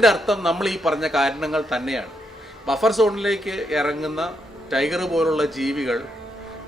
ഇതിന്റെ അർത്ഥം നമ്മൾ ഈ പറഞ്ഞ കാരണങ്ങൾ തന്നെയാണ്. ബഫർ സോണിലേക്ക് ഇറങ്ങുന്ന ടൈഗർ പോലുള്ള ജീവികൾ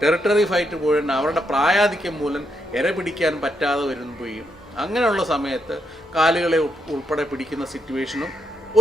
ടെറിട്ടറി ഫൈറ്റ് പോയിട്ട് അവരുടെ പ്രായാധിക്യം മൂലം ഇര പിടിക്കാൻ പറ്റാതെ വരുമ്പോഴും അങ്ങനെയുള്ള സമയത്ത് കാലുകളെ ഉൾപ്പെടെ പിടിക്കുന്ന സിറ്റുവേഷനും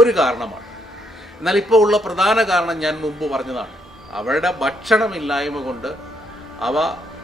ഒരു കാരണമാണ്. എന്നാൽ ഇപ്പോൾ ഉള്ള പ്രധാന കാരണം ഞാൻ മുമ്പ് പറഞ്ഞതാണ്. അവരുടെ ഭക്ഷണമില്ലായ്മ കൊണ്ട് അവ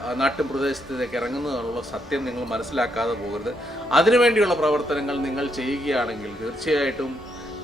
ആ, നാട്ടുപ്രദേശത്തേക്ക് ഇറങ്ങുന്നതിനുള്ള സത്യം നിങ്ങൾ മനസ്സിലാക്കാതെ പോകരുത്. അതിനുവേണ്ടിയുള്ള പ്രവർത്തനങ്ങൾ നിങ്ങൾ ചെയ്യുകയാണെങ്കിൽ തീർച്ചയായിട്ടും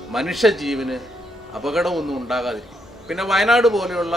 മനുഷ്യജീവന് അപകടമൊന്നും ഉണ്ടാകാതിരിക്കും. പിന്നെ വയനാട് പോലെയുള്ള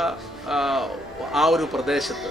ആ ഒരു പ്രദേശത്ത്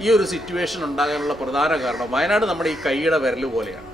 ഈ ഒരു സിറ്റുവേഷൻ ഉണ്ടാകാനുള്ള പ്രധാന കാരണം വയനാട് നമ്മുടെ ഈ കൈയുടെ വിരൽ പോലെയാണ്.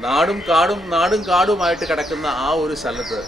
നാടും കാടും നാടും കാടുമായിട്ട് കിടക്കുന്ന ആ ഒരു സ്ഥലത്ത്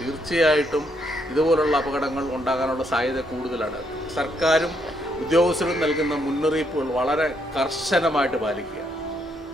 തീർച്ചയായിട്ടും ഇതുപോലുള്ള അപകടങ്ങൾ ഉണ്ടാകാനുള്ള സാധ്യത കൂടുതലാണ്. സർക്കാരും ഉദ്യോഗസ്ഥരും നൽകുന്ന മുന്നറിയിപ്പുകൾ വളരെ കർശനമായിട്ട് പാലിക്കുക.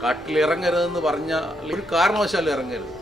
കാട്ടിൽ ഇറങ്ങരുതെന്ന് പറഞ്ഞാൽ ഒരു കാരണവശാലും ഇറങ്ങരുത്.